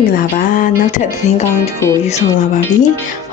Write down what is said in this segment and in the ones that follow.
င်္ဂလာပါနောက်ထပ်သတင်းကောင်းတစ်ခုယူဆောင်လာပါပြီ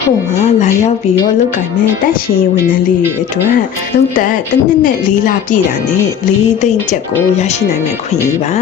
ဟုတ်မှာလာရောက်ပြီးတော့လောက်ကင်မဲ့တက်ရှင်ရေးဝန်ထမ်းလေးတွေအတွက်လောက်သက်တစ်နှစ်နဲ့လေးလပြည့်တာနဲ့လေးသိမ့်ချက်ကိုရရှိနိုင်မယ့်ခွင့်ရေးပါ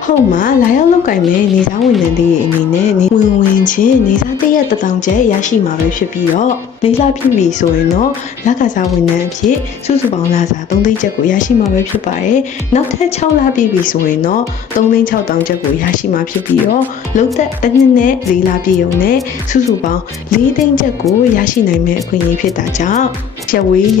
ဟုတ်မှာလာရောက်လောက်ကင်မဲ့နေစားဝန်ထမ်းလေးတွေအနေနဲ့နေဝင်ဝင်ချင်းနေစားတရက်တစ်တောင်ချက်ရရှိမှာပဲဖြစ်ပြီးတော့လေးလပြည့်ပြီဆိုရင်တော့လက်ကစားဝန်ထမ်းအဖြစ်စုစုပေါင်းလာစား3သိန်းချက်ကိုရရှိမှာပဲဖြစ်ပါတယ်နောက်ထပ်6လပြည့်ပြီဆိုရင်တော့3သိန်း6တောင်ချက်ကိုရရှိမှာဖြစ်ပြီးတော့လုံးသက်တစ်နှစ်နဲ့လေးလပြည့်ုံနဲ့စုစုပေါင်း၄သိန်းချက်ကိုရရှိနိုင်မယ့်အခွင့်အရေးဖြစ်တာကြောင့်ချက်ဝေးရ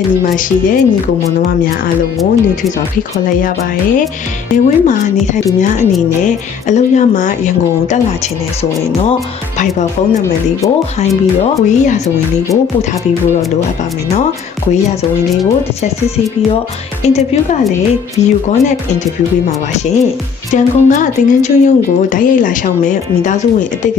န်ဒီမှာရှိတဲ့ညီကိုမောင်နှမများအားလုံးကိုနေထွေးစွာဖိတ်ခေါ်လိုက်ရပါတယ်။နေဝေးမှာနေထိုင်သူများအနေနဲ့အလုပ်ရမှရန်ကုန်တက်လာခြင်းနဲ့ဆိုရင်တော့ Viber ဖုန်းနံပါတ်လေးကိုဟိုင်းပြီးတော့ကိုရေးရာဇဝင်လေးကိုပို့ထားပြီးဖို့တော့လိုအပ်ပါမယ်နော်။ကိုရေးရာဇဝင်လေးကိုတစ်ချက်စစ်ဆေးပြီးတော့ interview ကလည်း video call နဲ့ interview ပေးမှာပါရှင်။ရန်ကုန်ကသင်္ကန်းကျွန်းရုံကိုတိုက်ရိုက်လာရှောက်မဲ့မိသားစုဝင်အသစ်က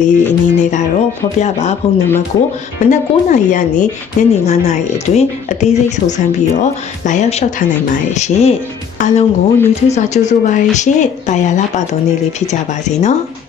လေးတွေအနေနဲ့ကတော့ဖော်ပြပါဖုန်းနံပါတ်ကိုမနက်9:00နာရီကနေညနေ9:00နာရီအတွင်းအသေးစိတ်စုံစမ်းပြီးတော့လာရောက်လျှောက်ထားနိုင်ပါတယ်ရှင်။ အားလုံးကိုလူထွေးစွာကြိုးဆိုပါရရှင်။တာယာလာပါတော်နေ့လေးဖြစ်ကြပါစေနော်။